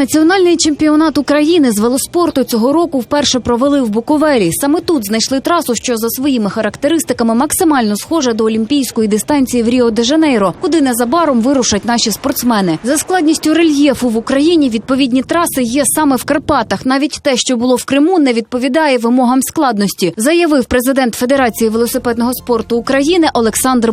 Національний чемпіонат України з велоспорту цього року вперше провели в Буковелі. Саме тут знайшли трасу, що за своїми характеристиками максимально схожа до олімпійської дистанції в Ріо-де-Жанейро, куди незабаром вирушать наші спортсмени. За складністю рельєфу в Україні відповідні траси є саме в Карпатах. Навіть те, що було в Криму, не відповідає вимогам складності, заявив президент Федерації велосипедного спорту України Олександр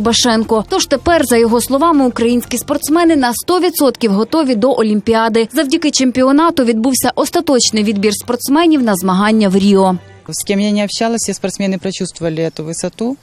Башенко. Тож тепер, за його словами, українські спортсмени на 100% готові до Олімпіади. Завдяки чемпіонату відбувся остаточний відбір спортсменів на змагання в Ріо. С кем я не общалась, все спортсмены прочувствовали эту высоту.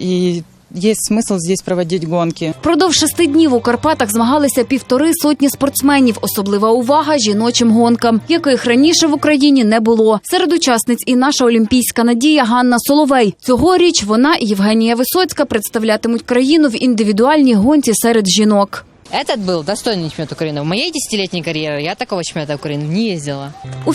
И есть смысл здесь проводить гонки. Впродовж шести днів у Карпатах змагалися півтори сотні спортсменів. Особлива увага жіночим гонкам, яких раніше в Україні не було. Серед учасниць і наша олімпійська надія Ганна Соловей. Цьогоріч вона і Євгенія Висоцька представлятимуть країну в індивідуальній гонці серед жінок. Этот был достойный чемпионат Украины. В моей десятилетней карьере я такого чемпионата Украины не ездила. У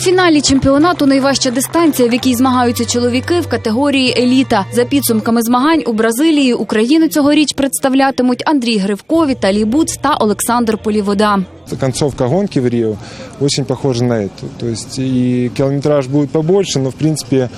фіналі чемпіонату найважча дистанція, в якій змагаються чоловіки в категорії еліта. За підсумками змагань у Бразилії Україну цьогоріч представлятимуть Андрій Гривко, Віталій Буц та Олександр Полівода. концовка гонки в Рио очень похожа на эту. То есть и километраж будет побольше, но в принципе, э,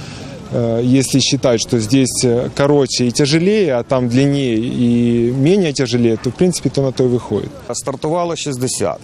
если считать, что здесь э, короче и тяжелее, а там длиннее и менее тяжелее, то в принципе то на то и выходит. Стартувало 60.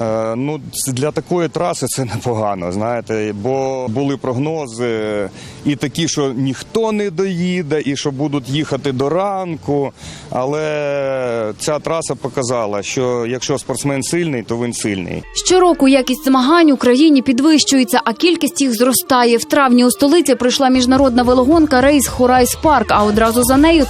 Е, Ну, для такої траси це непогано, знаєте, бо були прогнози і такі, що ніхто не доїде, і що будуть їхати до ранку. Але ця траса показала, що якщо спортсмен сильний, то він сильний. Щороку якість змагань Україні підвищується, а кількість їх зростає. В травні у столиці пройшла міжнародна велогонка рейс Хорайс Парк. А одразу за нею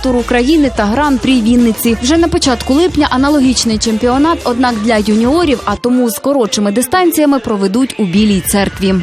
тур України та гран-прі Вінниці. Вже на початку липня аналогічний чемпіонат, однак для юніорів, а тому з коротшими дистанціями проведуть у Білій церкві.